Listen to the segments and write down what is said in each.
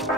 What's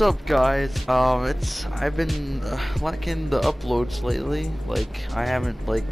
up guys? Um, it's I've been uh, lacking the uploads lately. Like I haven't like,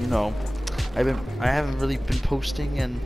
you know, I've been I haven't really been posting and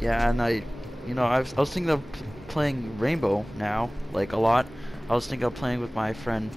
yeah, and I, you know, I was, I was thinking of playing Rainbow now, like a lot. I was thinking of playing with my friend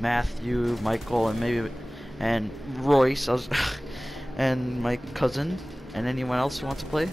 Matthew, Michael, and maybe and Royce. I was and my cousin and anyone else who wants to play.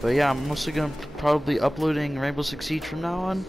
But yeah, I'm mostly gonna probably uploading Rainbow Six Siege from now on.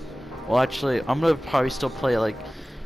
Well, actually, I'm gonna probably still play like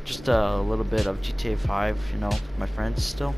just a little bit of GTA 5, you know, my friends still.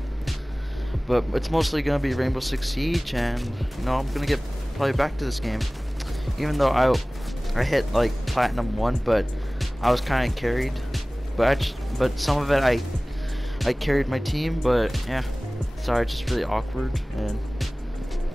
But it's mostly gonna be Rainbow Six Siege, and you know, I'm gonna get probably back to this game. Even though I I hit like platinum one, but I was kind of carried. But I just, but some of it I I carried my team, but yeah, sorry, it's just really awkward, and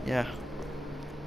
yeah.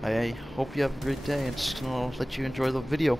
I hope you have a great day, and just gonna let you enjoy the video.